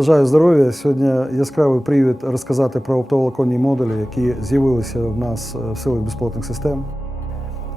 Бажаю здоров'я. Сьогодні яскравий привід розказати про оптоволоконні модулі, які з'явилися в нас е, в силах безплатних систем.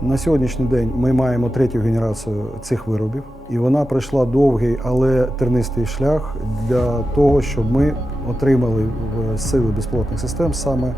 На сьогоднішній день ми маємо третю генерацію цих виробів, і вона пройшла довгий, але тернистий шлях для того, щоб ми отримали в сили безплатних систем саме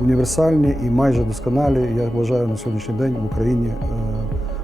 універсальні і майже досконалі, я вважаю, на сьогоднішній день в Україні е,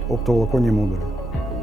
оптоволоконні модулі.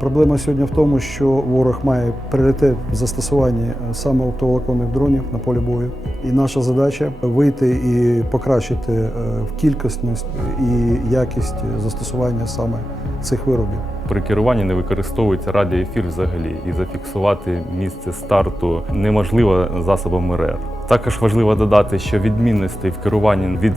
Проблема сьогодні в тому, що ворог має пріоритет в застосуванні е, саме оптоволоконних дронів на полі бою. І наша задача вийти і покращити е, в кількісність і якість застосування саме цих виробів. При керуванні не використовується радіоефір взагалі, і зафіксувати місце старту неможливо засобами РЕР. Також важливо додати, що відмінностей в керуванні від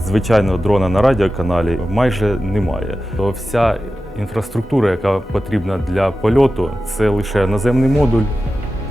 звичайного дрона на радіоканалі майже немає. То вся інфраструктура, яка потрібна для польоту, це лише наземний модуль,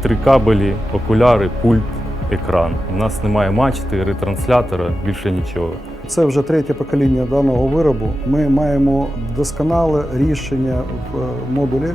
три кабелі, окуляри, пульт, екран. У нас немає мачти, ретранслятора, більше нічого. Це вже третє покоління даного виробу. Ми маємо досконале рішення в е, модулі.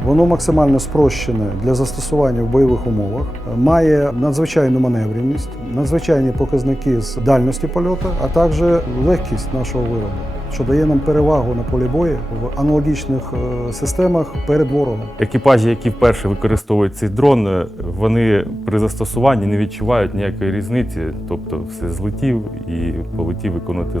Воно максимально спрощене для застосування в бойових умовах, має надзвичайну маневреність, надзвичайні показники з дальності польоту, а також легкість нашого виробу, що дає нам перевагу на полі бою в аналогічних е, системах перед ворогом. Екіпажі, які вперше використовують цей дрон, е, вони при застосуванні не відчувають ніякої різниці, тобто все злетів і полетів виконувати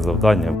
завдання.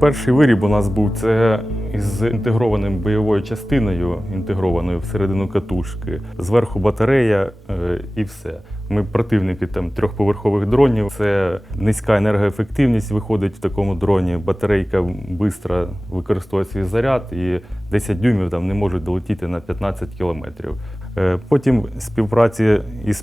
Перший виріб у нас був це із інтегрованим бойовою частиною, інтегрованою всередину катушки. Зверху батарея е, і все. Ми противники там трьохповерхових дронів. Це низька енергоефективність виходить в такому дроні. Батарейка швидко використовує свій заряд і 10 дюймів там не можуть долетіти на 15 кілометрів. Е, Потім в співпраці із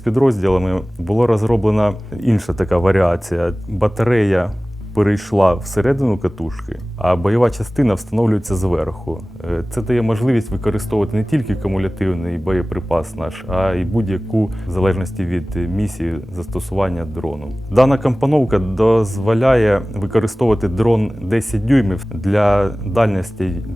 підрозділами була розроблена інша така варіація. Батарея перейшла всередину катушки, а бойова частина встановлюється зверху. Е, Це дає можливість використовувати не тільки кумулятивний боєприпас наш, а й будь-яку в залежності від місії застосування дрону. Дана компоновка дозволяє використовувати дрон 10 дюймів для дальності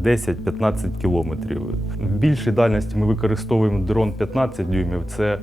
10-15 кілометрів. В більшій дальності ми використовуємо дрон 15 дюймів. Це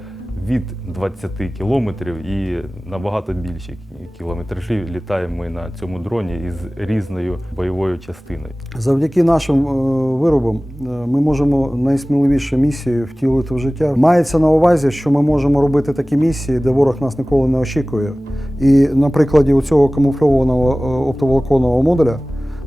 від 20 кілометрів і набагато більші кілометражі літаємо ми на цьому дроні із різною бойовою частиною. Завдяки нашим е, виробам е, ми можемо найсміливіші місії втілити в життя. Мається на увазі, що ми можемо робити такі місії, де ворог нас ніколи не очікує. І на прикладі у цього камуфльованого е, оптоволоконного модуля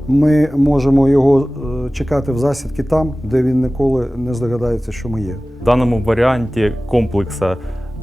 ми можемо його е, чекати в засідки там, де він ніколи не здогадається, що ми є. В даному варіанті комплекса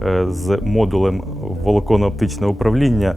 е, з модулем волоконно-оптичного управління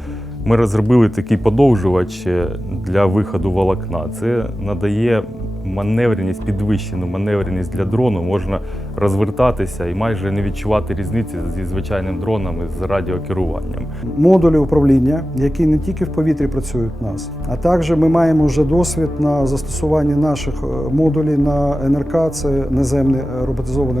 ми розробили такий подовжувач е, для виходу волокна. Це надає маневреність, підвищену маневреність для дрону. Можна розвертатися і майже не відчувати різниці зі звичайним дроном і з радіокеруванням. модулі управління, які не тільки в повітрі працюють в нас, а також ми маємо вже досвід на застосуванні наших е, модулів на НРК. Це наземні роботизовані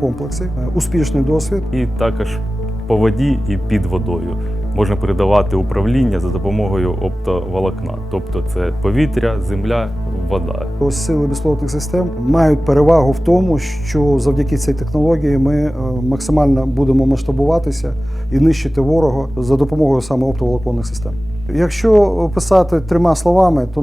комплекси. Е, Успішний досвід. І також по воді і під водою можна передавати управління за допомогою оптоволокна, тобто це повітря, земля, вода. Ось сили безпілотних систем мають перевагу в тому, що завдяки цій технології ми е, максимально будемо масштабуватися і нищити ворога за допомогою саме оптоволоконних систем. Якщо описати трьома словами, то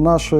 наші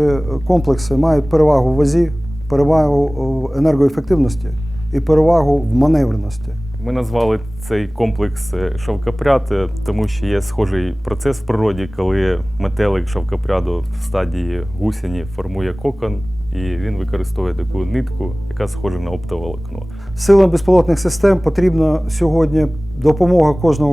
комплекси мають перевагу в вазі, перевагу в енергоефективності і перевагу в маневреності. Ми назвали цей комплекс е, шовкопряд, е, тому що є схожий процес в природі, коли метелик шовкопряду в стадії гусені формує кокон, і він використовує таку нитку, яка схожа на оптоволокно. Силам безпілотних систем потрібна сьогодні допомога кожного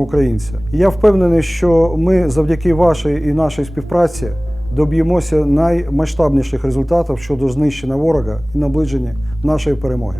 українця. Я впевнений, що ми завдяки вашій і нашій співпраці доб'ємося наймасштабніших результатів щодо знищення ворога і наближення нашої перемоги.